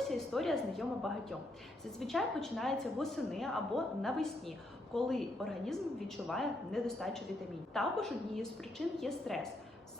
волосся історія знайома багатьом. Зазвичай починається восени або навесні, коли організм відчуває недостачу вітамінів. Також однією з причин є стрес.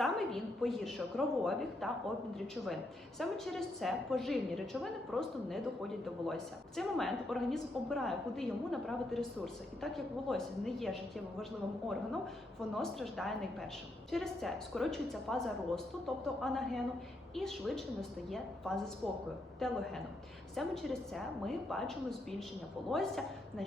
Саме він погіршує кровообіг та обмін речовин. Саме через це поживні речовини просто не доходять до волосся. В цей момент організм обирає, куди йому направити ресурси, і так як волосся не є життєво важливим органом, воно страждає найпершим. Через це скорочується фаза росту, тобто анагену, і швидше настає фаза спокою телогену. Саме через це ми бачимо збільшення волосся на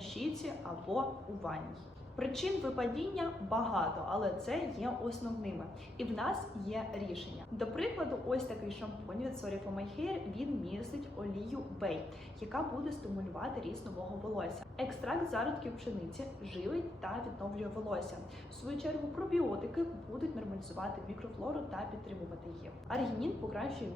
щіці або у ванні. Причин випадіння багато, але це є основними. І в нас є рішення. До прикладу, ось такий шампунь від Sorry for My Hair, він містить олію Bay, яка буде стимулювати ріст нового волосся. Екстракт зародків пшениці живить та відновлює волосся. В свою чергу пробіотики будуть нормалізувати мікрофлору та підтримувати її. Аргінін покращує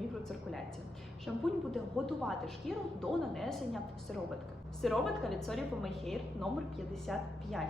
мікроциркуляцію. Шампунь буде готувати шкіру до нанесення сироватки. Сироватка від Sorry for My Hair номер 55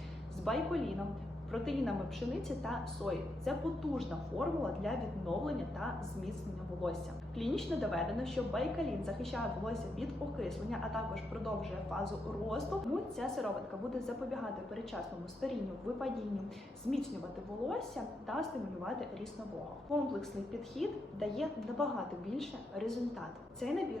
з байколіном, протеїнами пшениці та сої. Це потужна формула для відновлення та зміцнення волосся. Клінічно доведено, що байкалін захищає волосся від окислення, а також продовжує фазу росту. Тому ця сироватка буде запобігати передчасному старінню, випадінню, зміцнювати волосся та стимулювати ріст нового. Комплексний підхід дає набагато більше результату. Цей набір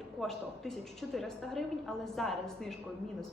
коштував 1400 гривень, але зараз знижкою мінус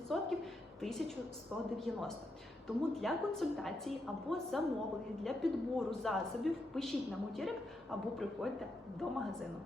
15% 1190. Тому для консультації або замовлення для підбору засобів пишіть нам у директ або приходьте до магазину.